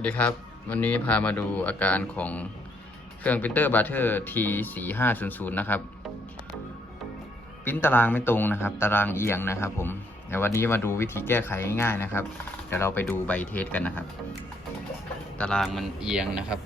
วัสดีครับ วันนี้พามาดูอาการของเครื่องปรินเตอร์บัตเตอร์ T4500 นะครับปริ้นตารางไม่ตรงนะครับ ตารางเอียงนะครับ ผมเดี๋ยววันนี้มาดูวิธีแก้ไขง่ายๆนะครับเดี๋ยวเราไปดูใบเทสกันนะครับ ตารางมันเอียงนะครับ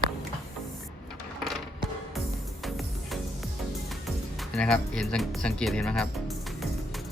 เห็นะครับ เห็นสังเกตเห็นไหมครับ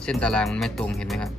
เส้นตารางมันไม่ตรงเห็นไหมครับ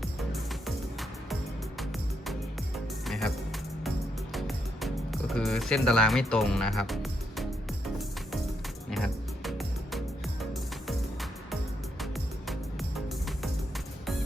คือเส้นตารางไม่ตรงนะครับนี่ครับ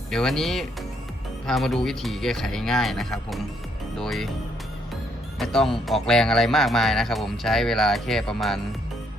เดี๋ยววันนี้พามาดูวิธีแก้ไขง่ายนะครับ ผมโดย ไม่ต้องออกแรงอะไรมากมายนะครับ ผมใช้เวลาแค่ประมาณ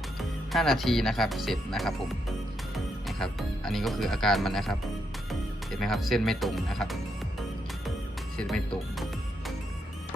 5 นาทีนะครับเสร็จนะครับ ผมนะครับ อันนี้ก็คืออาการมันนะครับ เห็นไหมครับ เส้นไม่ตรงนะครับ เส้นไม่ตรง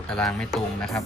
ตารางไม่ตรงนะครับ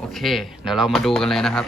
โอเค เดี๋ยวเรามาดูกันเลยนะครับ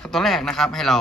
ขั้นตอนแรกนะครับ ให้เรา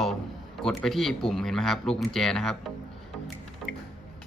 กดไปที่ปุ่มเห็นไหมครับ ลูกกุญแจนะครับ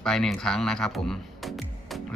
ไปหนึ่งครั้งนะครับ ผม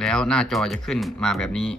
แล้วหน้าจอจะขึ้นมาแบบนี้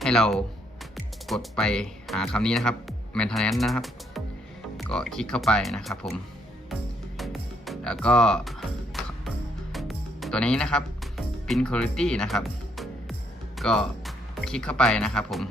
ให้เรากดไปหาคำนี้นะครับ maintenance นะครับ ก็คลิกเข้าไปนะครับ ผม แล้วก็ ตัวนี้นะครับ pin quality นะครับ ก็คลิกเข้าไปนะครับ ผม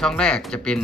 ช่องแรกจะเป็น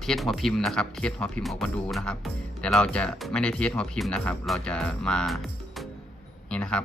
เทสหัวพิมพ์นะครับ เทสหัวพิมพ์ออกมาดูนะครับ แต่เราจะไม่ได้เทสหัวพิมพ์นะครับ เราจะมานี่นะครับ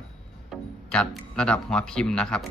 จัดระดับหัวพิมพ์นะครับ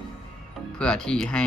เพื่อที่ให้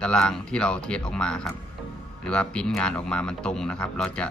ตารางที่เราเทสออกมาครับ หรือว่าปริ้นงานออกมามันตรงนะครับ เราจะ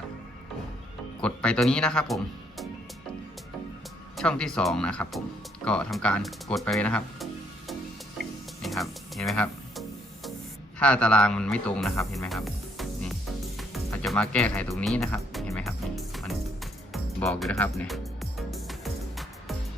กดไปตัวนี้นะครับผม ช่องที่สองนะครับผมก็ทำการกดไปนะครับนี่ครับเห็นไหมครับ ถ้าตารางมันไม่ตรงนะครับเห็นไหมครับนี่เราจะมาแก้ไขตรงนี้นะครับ เห็นไหมครับนี่มันบอกอยู่นะครับเนี่ย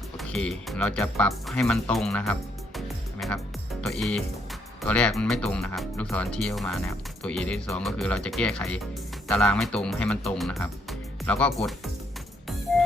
โอเค เราจะปรับให้มันตรงนะครับเห็นไหมครับ ตัว A ตัวแรกมันไม่ตรงนะครับ ลูกศรชี้ออกมานะครับ ตัว A ที่สองก็คือเราจะแก้ไขตารางไม่ตรงให้มันตรงนะครับเราก็กด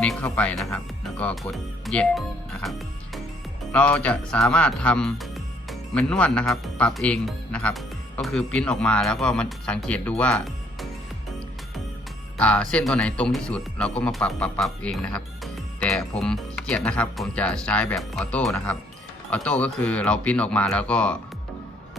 next เข้าไปนะครับ แล้วก็กด yes นะครับ เราจะสามารถทำเหมือนนวดนะครับ ปรับเองนะครับ ก็คือปริ้นออกมาแล้วก็มาสังเกตดูว่า อ่าเส้นตัวไหนตรงที่สุด เราก็มาปรับปรับปรับเองนะครับ แต่ผมเกียจนะครับ ผมจะใช้แบบออโต้นะครับออโต้ก็คือเราปริ้นออกมาแล้วก็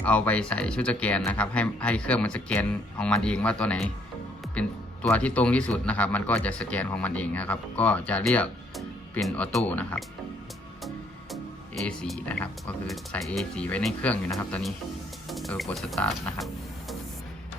เอาไปใส่ชุดสแกนนะครับ ให้ให้เครื่องมันสแกนของมันเองว่าตัวไหน เป็นตัวที่ตรงที่สุดนะครับ มันก็จะสแกนของมันเองนะครับ ก็จะเรียกเป็นออโต้นะครับ A4 นะครับ ก็คือใส่ A4 ไว้ในเครื่องอยู่นะครับ ตอนนี้เออกดสตาร์ทนะครับ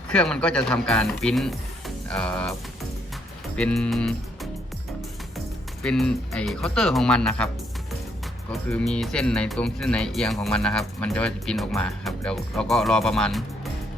เครื่องมันก็จะทำการปริ้นเอ่อเป็น เป็นไอเคาน์เตอร์ของมันนะครับ ก็คือมีเส้นในตรงเส้นในเอียงของมันนะครับ มันจะจะปริ้นออกมาครับแล้วเราก็รอประมาณ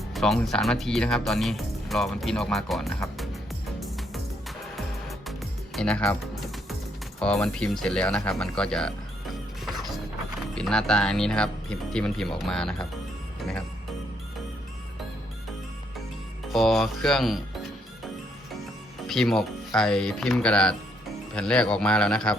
2-3นาทีนะครับ ตอนนี้รอมันปริ้นออกมาก่อนนะครับนี่นะครับ พอมันพิมพ์เสร็จแล้วนะครับ มันก็จะ หน้าตาอย่างนี้นะครับที่มันพิมพ์ออกมานะครับเห็นไหมครับ พอเครื่องพิมพ์ออกไอพิมพ์กระดาษแผ่นแรกออกมาแล้วนะครับ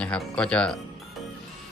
นะครับ ก็จะ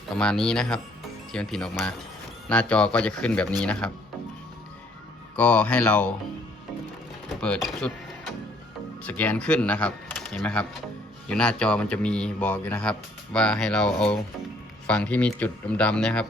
ประมาณนี้นะครับ ที่มันพิมพ์ออกมา หน้าจอก็จะขึ้นแบบนี้นะครับ ก็ให้เราเปิดชุดสแกนขึ้นนะครับ เห็นไหมครับ อยู่หน้าจอมันจะมีบอกอยู่นะครับ ว่าให้เราเอา ฝั่งที่มีจุดดำๆนะครับ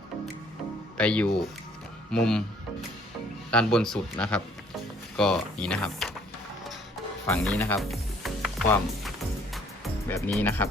ไปอยู่มุมด้านบนสุดนะครับ ก็นี่นะครับ ฝั่งนี้นะครับ ความแบบนี้นะครับ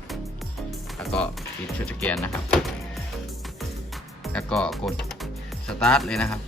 แล้วก็ปิดชุดสแกนนะครับ แล้วก็กดสตาร์ทเลยนะครับ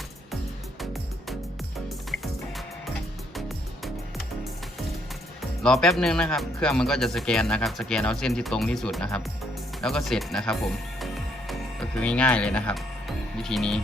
รอแป๊บนึงนะครับ เครื่องมันก็จะสแกนนะครับ สแกนเอาเส้นที่ตรงที่สุดนะครับ แล้วก็เสร็จนะครับผม ก็คือง่ายๆเลยนะครับ วิธีนี้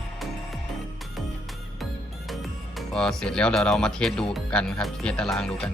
พอเสร็จแล้วเดี๋ยวเรามาเทสดูกันครับ เทสตารางดูกัน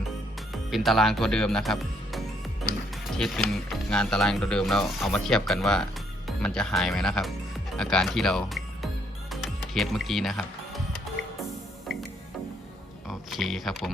เป็นตารางตัวเดิมนะครับ เป็นเทสเป็นงานตารางตัวเดิมแล้วเอามาเทียบกันว่ามันจะหายไหมนะครับ อาการที่เราเทสเมื่อกี้นะครับ โอเคครับผม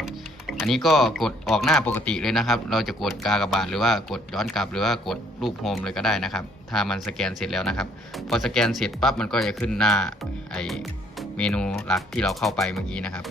อันนี้ก็กดออกหน้าปกติเลยนะครับ เราจะกดกากบาทหรือว่ากดย้อนกลับ หรือว่ากดรูปโฮมเลยก็ได้นะครับ ถ้ามันสแกนเสร็จแล้วนะครับ พอสแกนเสร็จปั๊บมันก็จะขึ้นหน้าไอเมนูหลักที่เราเข้าไปเมื่อกี้นะครับ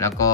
แล้วก็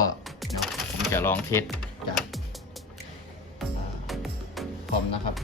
ผมจะลองเทสจากคอมนะครับ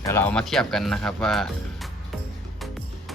เดี๋ยวเราเอามาเทียบกันนะครับว่า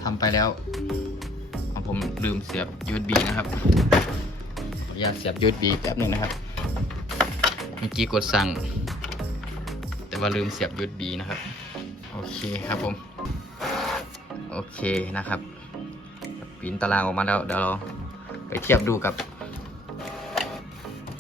ทำไปแล้ว ผมลืมเสียบ USB นะครับ ขออนุญาตเสียบ USB แป๊บหนึงนะครับ เมื่อกี้กดสั่ง แต่ว่าลืมเสียบ USB นะครับ โอเคครับผม โอเคนะครับปิ้นตารางออกมาแล้วเดี๋ยวเราไปเทียบดูกับ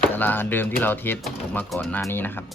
ตารางเดิมที่เราเทสออกมาก่อนหน้านี้นะครับ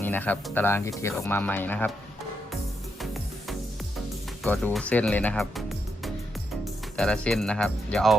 นี่นะครับ ตารางที่เทสออกมาใหม่นะครับ ก็ดูเส้นเลยนะครับ แต่ละเส้นนะครับอย่าเอา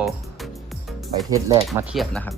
ใบเทสแรกมาเทียบนะครับ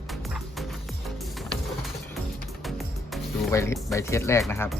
ดูใบใบเทสแรกนะครับ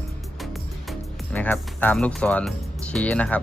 นะครับ ตามลูกศรชี้นะครับ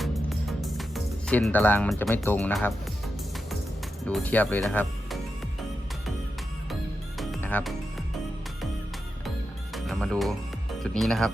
เส้นตารางมันจะไม่ตรงนะครับ ดูเทียบเลยนะครับนะครับ เรามาดูจุดนี้นะครับ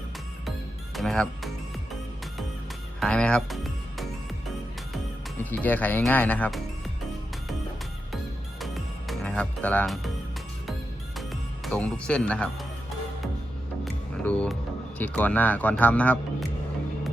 เห็นไหมครับ หายไหมครับ วิธีแก้ไขง่ายๆนะครับนะครับ ตารางตรงทุกเส้นนะครับ มาดูที่ก่อนหน้าก่อนทำนะครับ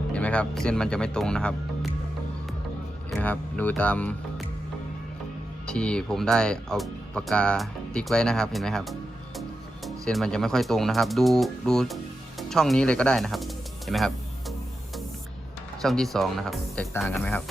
เห็นไหมครับ เส้นมันจะไม่ตรงนะครับ เห็นไหมครับ ดูตามที่ผมได้เอาปากกาติ๊กไว้นะครับ เห็นไหมครับ เส้นมันจะไม่ค่อยตรงนะครับ ดูดูช่องนี้เลยก็ได้นะครับ เห็นไหมครับ ช่องที่สองนะครับ แตกต่างกันไหมครับ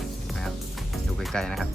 ใกล้ๆนะครับ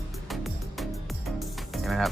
เห็นไหมครับ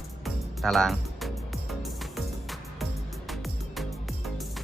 ตาราง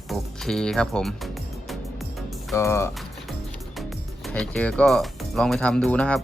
โอเคครับผม ก็ใครเจอก็ลองไปทำดูนะครับ